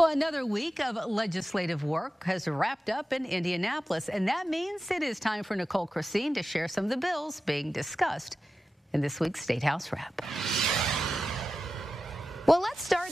Well, another week of legislative work has wrapped up in Indianapolis, and that means it is time for Nicole Christine to share some of the bills being discussed in this week's State House Wrap.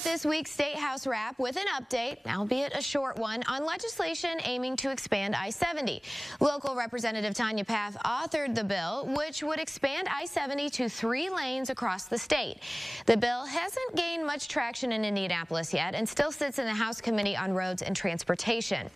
This week's State House wrap with an update, albeit a short one, on legislation aiming to expand I-70. Local Representative Tonya Pfaff authored the bill, which would expand I-70 to three lanes across the state. The bill hasn't gained much traction in Indianapolis yet and still sits in the House Committee on Roads and Transportation.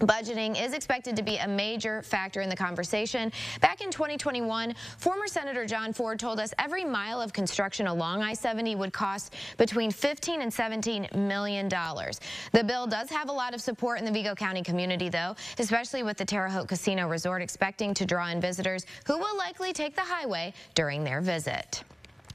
Budgeting is expected to be a major factor in the conversation. Back in 2021, former Senator Jon Ford told us every mile of construction along I-70 would cost between 15 and 17 million dollars. The bill does have a lot of support in the Vigo County community, though, especially with the Terre Haute Casino Resort expecting to draw in visitors who will likely take the highway during their visit.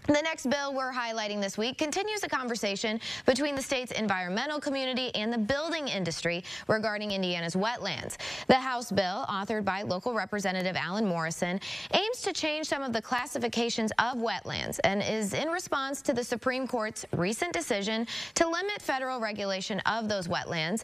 The next bill we're highlighting this week continues a conversation between the state's environmental community and the building industry regarding Indiana's wetlands. The House bill, authored by local Representative Alan Morrison, aims to change some of the classifications of wetlands and is in response to the Supreme Court's recent decision to limit federal regulation of those wetlands.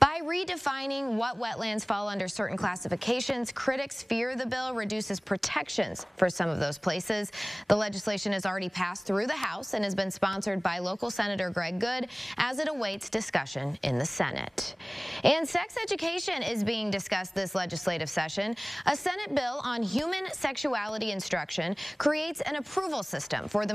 By redefining what wetlands fall under certain classifications, critics fear the bill reduces protections for some of those places. The legislation is already already passed through the House and has been sponsored by local Senator Greg Goode as it awaits discussion in the Senate. And sex education is being discussed this legislative session. A Senate bill on human sexuality instruction creates an approval system for the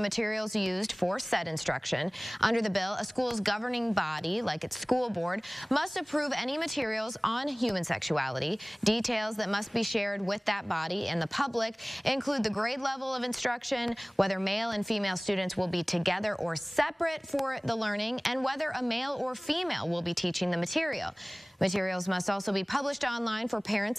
materials used for said instruction. Under the bill, a school's governing body, like its school board, must approve any materials on human sexuality. Details that must be shared with that body and the public include the grade level of instruction, whether male and and female students will be together or separate for the learning and whether a male or female will be teaching the material. Materials must also be published online for parents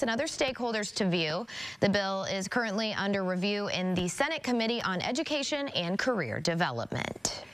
and other stakeholders to view. The bill is currently under review in the Senate Committee on Education and Career Development.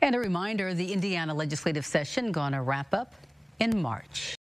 And a reminder, the Indiana legislative session to wrap up in March.